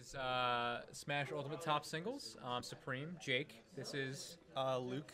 is uh, Smash Ultimate Top Singles. Um, Supreme, Jake. This is Uh, Luke,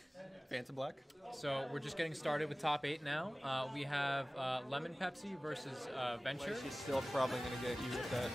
Phantom Black. so we're just getting started with top eight now. Uh, we have uh, Lemon Pepsi versus uh, Venture. She's still probably gonna get you with that.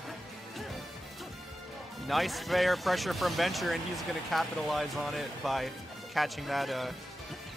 Nice fair pressure from Venture, and he's gonna capitalize on it by catching that uh,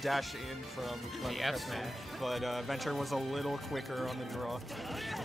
dash in from Lemon F smash. But uh, Venture was a little quicker on the draw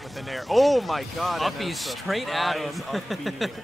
with an air. Oh my God! and Uppy a straight at him. surprise Uppy.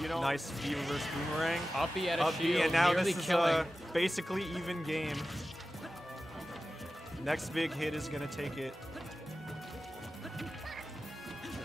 You know, nice V reverse boomerang. Uppy at a Uppy, shield, and now this is killing. uh, basically even game. Next big hit is gonna take it.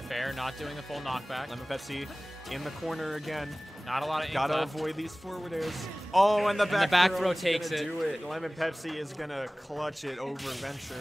Fair, not doing the full knockback. Lemon Pepsi in the corner again. Not a lot of Gotta left. avoid these forward airs. Oh, and the the back, back throw, throw takes it. Do it. Lemon Pepsi is gonna clutch it over Venture.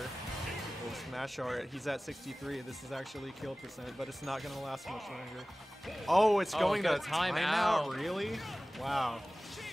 Oh, smash art. He's at 63. This is actually kill percent, but it's not gonna last much longer. Oh, it's Oh, going to time, a timeout. timeout. Really? Wow.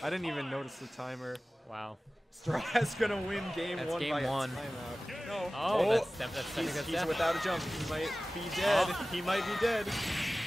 I didn't even notice the timer. Wow. Strat's gonna win game That's one game by one. timeout. No. Oh, that's that, that's He's, he's without a jump. He might be dead. Oh. He might be dead.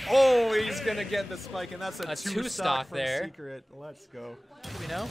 Oh, he's gonna get the spike, and that's a, A two, two stock, stock there. Secret. Let's go. Do we know?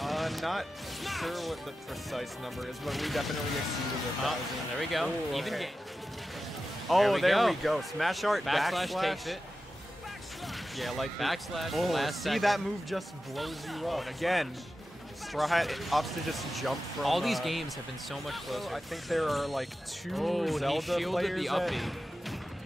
Uh, not sure what the precise number is, but we definitely exceeded a Oh, thousand. there we go. Ooh, Even okay. game. Oh, we there go. we go. Smash art, Backslash, backslash. takes it. Yeah, like the- Backslash. Oh, last see second. that move just blows you up. Again, Straw Hat opts to just jump from. All these uh, games have been so much closer. I think there are like two oh, Zelda players the at uppy.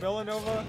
Villanova.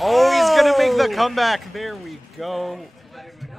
Oh, he's gonna make the Oh! comeback. There we go.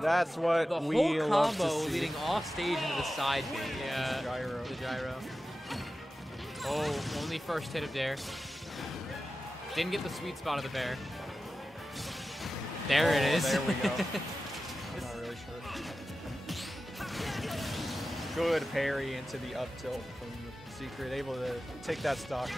That's what The we whole love combo to see. leading off stage into the side B. Yeah. Gyro. The gyro. Oh, only first hit of Dare. Didn't get the sweet spot of the bear. There Oh, it is. There we go. Not really sure. Good parry into the up tilt from Secret, able to take that stock.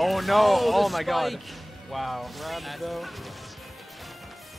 Oh no! Oh, Oh, my god! Wow, grabbed though,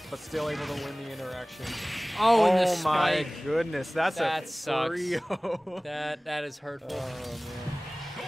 but still able to win the interaction. oh, and the my spike. goodness, that's That a sucks. 3-0. That that is hurtful. Oh man.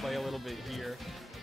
Play a little bit here.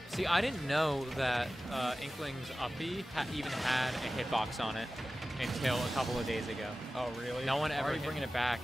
See, I didn't know that uh, Inkling's uppy ha- even had a hitbox on it until a couple of days ago. Oh really? No one ever bringing it back.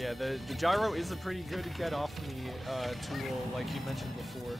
Yeah, the, the gyro is a pretty good get off the uh, tool, like you mentioned before.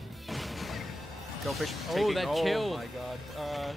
gophish. Oh, taking- that oh killed. my god. Uh,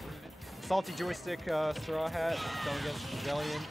salty joystick uh, straw hat going against Bizelion.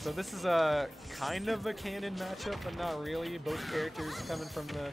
So this is a kind of a canon matchup, but not really. Both characters coming from the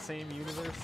same universe.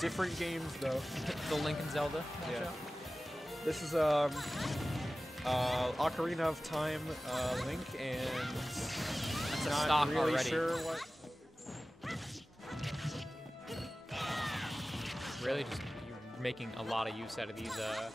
Different games though. the Link and Zelda Yeah. matchup. This is um uh Ocarina of Time uh, Link and That's a not stock really already. sure what Really, just you're making a lot of use out of these uh,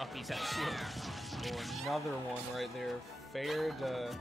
uppies at shield. oh, another one right there. Fair to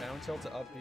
down tilt to up B.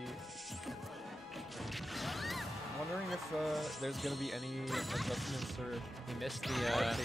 Wondering if uh, there's gonna be any adjustments or He missed the uh,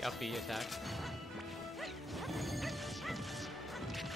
the uppy attack.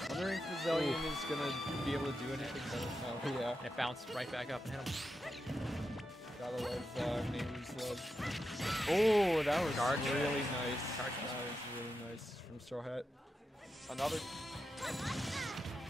Wondering if the Zillion is gonna be able to do anything better. Oh yeah, And it bounced right back up and hit him. gotta love uh, Nayru's Love. Oh, that was Charge. really nice. Charge. That was really nice from Straw Hat. Another.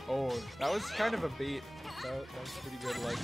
Oh, that was kind of a bait. That, that was pretty good. Like,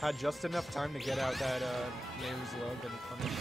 had just enough time to get out that uh, Nayru's Love and punish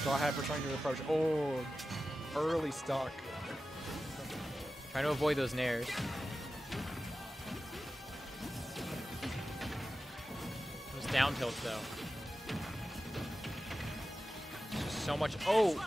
Straw Hat for trying to approach. Oh, early stock. Trying to avoid those nairs. Those down tilts though. So much. Oh,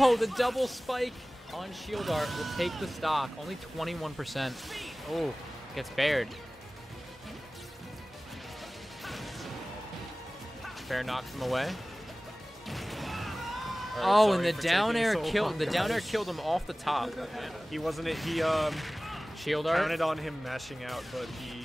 oh, the double spike on shield art will take the stock. Only 21%. Oh, gets bared. Fair knocks him away. Alright, Oh, and the down air so killed. The down air killed him off the top. He wasn't it. He um Shield art. counted on him mashing out, but he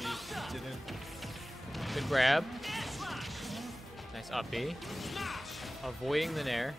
didn't. Good grab. Nice up B. Avoiding the nair.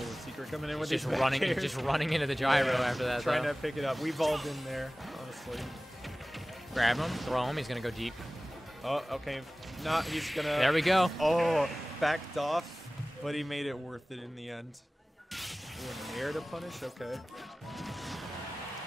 Oh, Secret coming in with Just running, airs. just running into the gyro Yeah, after that. Trying though. to pick it up. We've all been there, honestly. grab him, throw him. He's gonna go deep. Oh, okay. Not. He's gonna. There we go. Oh, backed off, but he made it worth it in the end. Ooh, an air to punish. Okay.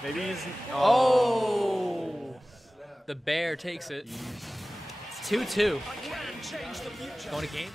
Maybe he's. Oh. The bear takes it. It's two two. Going to game.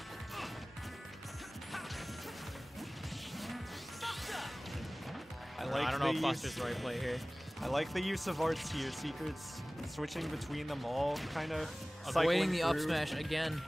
I like I don't know if Buster's the right play here. I like the use of arts here. Secrets, switching between them all, kind of Avoiding the up smash again.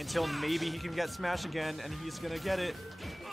until maybe he can get smash again, and he's gonna get it.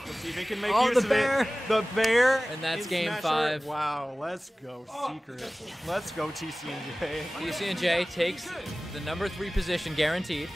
Let's see if he can make Oh, use the of bear. it. The bear. And that's game Smasher. five. Wow, let's go Secret. Let's go TCNJ. TCNJ takes the number three position, guaranteed.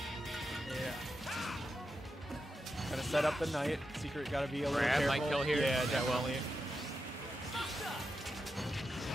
Yeah. Gonna set up the knight. Secret gotta be a little Grab, careful. might kill here. Yeah, definitely.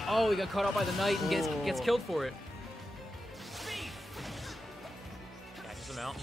Oh, he got caught out by the knight and gets Oh. gets killed for it. Catches him out.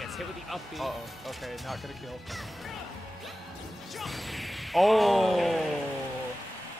Gets hit with the up B. Uh oh. Okay, not gonna kill. Oh.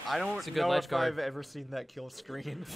I don't It's a good know if guard. I've ever seen that kill screen.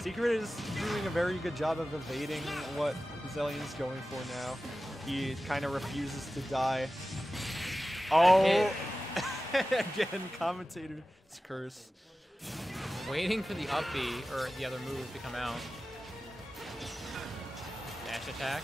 Secret is doing a very good job of evading what Zillion's going for now. He kind of refuses to die. Oh! Again, commentator's curse. Waiting for the up B or the other move to come out. Dash attack.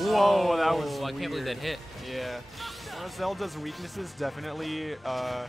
Whoa, that was Oh, I can't believe that hit. Yeah. One of Zelda's weaknesses definitely uh,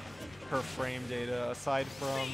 her frame data, aside from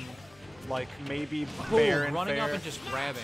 like maybe Ooh, fair and running fair. up and just grabbing.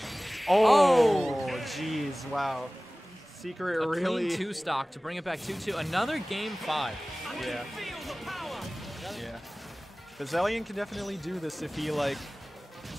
oh, jeez, wow. Secret A really. two stock to bring it back 2-2. Another game five. Yeah. The Zelion can definitely do this if he like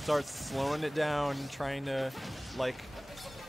starts slowing it down, trying to like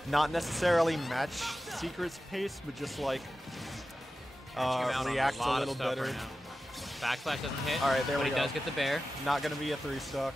not necessarily match Secret's pace, but just like uh, react a, a, little better. Right doesn't hit. All right, there but we he go. does get the bear. Not gonna be a three stock.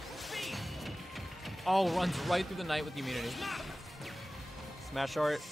Oh, runs right through the night with the immunity. Smash art.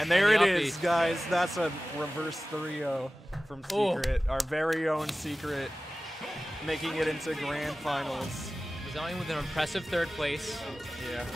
And there And it the is, guys. That's a reverse 3-0 from Oh. Secret, our very own Secret, making it into grand finals. Bizelion with an impressive third place. Yeah.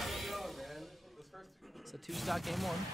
It's a two-stock game one.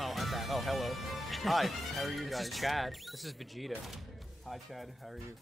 Oh, I'm back. Oh, hello. Hi. How are you guys? This is Chad. This is Vegeta. Hi, Chad. How are you?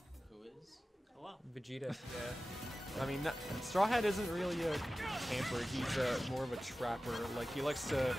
Vegeta. Yeah. I mean, not- Straw Hat isn't really a camper. He's a, more of a trapper. Like he likes to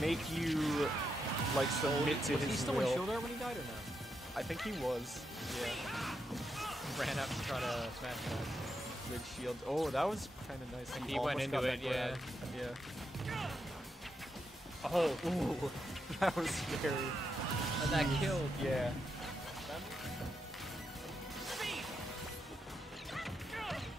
make you like submit to Was he still will. in shield art when he died or no? I think he was. Yeah. Ran up to try to smash that. Good shield. Oh, that was kind of nice. He went into it, grab. Yeah. Oh, Ooh, that was scary. and that killed. Yeah.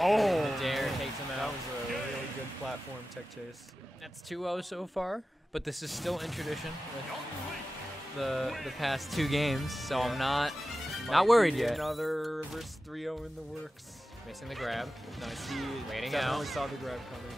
Oh, The dare takes him that out. was a really good platform tech chase. That's 2-0 so far, but this is still in tradition with the the past two games, so Yeah. I'm not Might not worried yet. Another reverse 3-0 in the works. Missing the grab. Nice. He Waiting definitely out. saw the grab coming.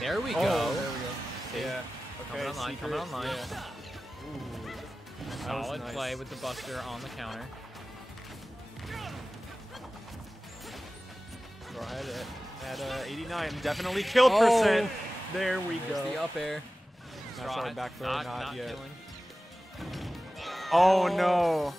There we Oh, go. there we go. See? Yeah. Coming Okay, online, secret. coming online. Yeah. Ooh. Solid nice. play with the Buster on the counter. Go at, at uh, 89. Definitely kill Oh. percent. There we There's go. the up air. Not sorry, back throw, not, not not yet. killing. Oh, Oh. no.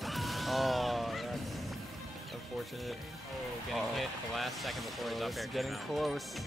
Oh, that's unfortunate. Oh, getting Uh-oh. hit at the last second before his Oh, up this air is getting out. close.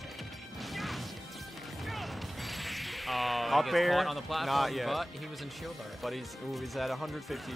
Oh, Up he gets air, caught on the platform, not yet. but he was in shield art. But he's ooh, he's at 150.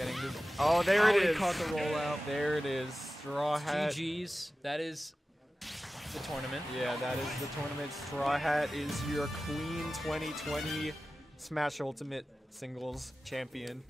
Getting the Oh, there oh, it he is. caught the rollout. There it is. Straw Hat. GG's. That is the tournament. Yeah, that is the tournament. Straw Hat is your Queen 2020 Smash Ultimate Singles Champion.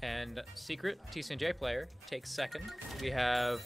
And Secret, TCNJ player, takes second. We have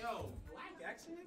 Yo, Black Accident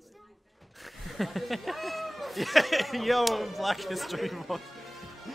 Yo, Black History Month.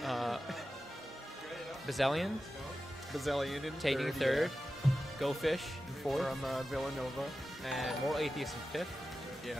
uh, Bizelion Bizelion in taking third, third, gophish in fourth, from uh, Villanova. and Moral Atheist in fifth. Yeah.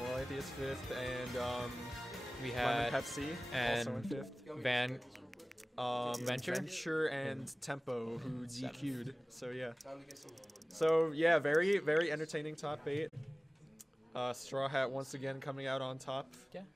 Well, Atheist fifth, and um, We Lemon had Pepsi and also in fifth. Van. Um, Venture? Venture and Tempo who. DQ'd. So yeah. So yeah, very very entertaining top eight. Uh, Straw Hat once again coming out on top. Yeah, yeah.